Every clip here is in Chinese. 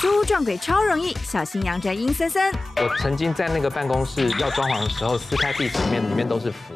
租屋撞鬼超容易，小心阳宅阴森森。我曾经在那个办公室要装潢的时候，撕开壁纸面，里面都是符。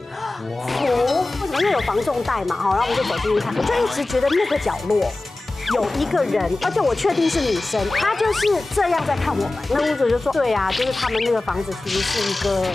哇！符？为什么？因为有防重带嘛，哈。然后我们就走进去看，我就一直觉得那个角落有一个人，而且我确定是女生，她就是这样在看我们。那屋主就说：“对啊，就是他们那个房子其实是一个。”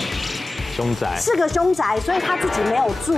凶宅是个凶宅，所以他自己没有住。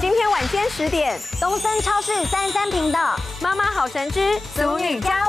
今天晚间十点，东森超市三三平的《妈妈好神之足女家》。